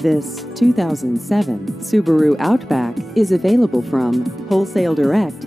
This 2007 Subaru Outback is available from Wholesale Direct.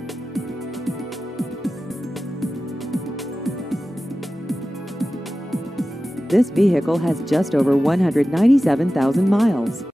This vehicle has just over 197,000 miles.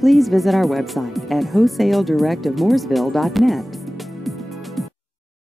Please visit our website at wholesaledirectofmooresville.net.